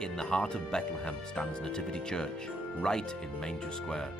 In the heart of Bethlehem stands Nativity Church, right in Manger Square.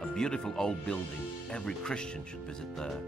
A beautiful old building every Christian should visit there.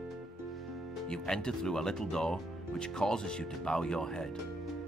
You enter through a little door which causes you to bow your head,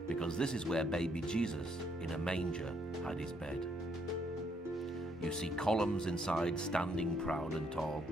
because this is where baby Jesus, in a manger, had his bed. You see columns inside standing proud and tall,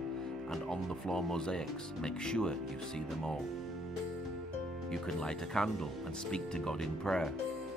and on the floor mosaics make sure you see them all. You can light a candle and speak to God in prayer.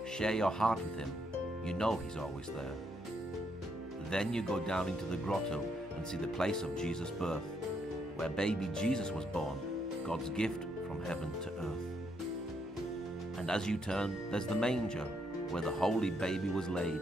Share your heart with Him. You know He's always there. Then you go down into the grotto and see the place of Jesus' birth, where baby Jesus was born, God's gift from heaven to earth. And as you turn, there's the manger, where the holy baby was laid.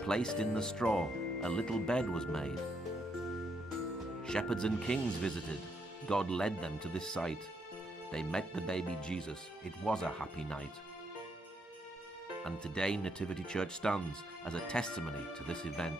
Placed in the straw, a little bed was made. Shepherds and kings visited. God led them to this site. They met the baby Jesus. It was a happy night. And today Nativity Church stands as a testimony to this event.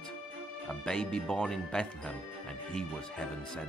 A baby born in Bethlehem, and he was heaven sent.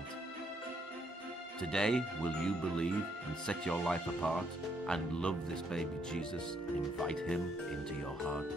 Today, will you believe and set your life apart and love this baby Jesus and invite him into your heart?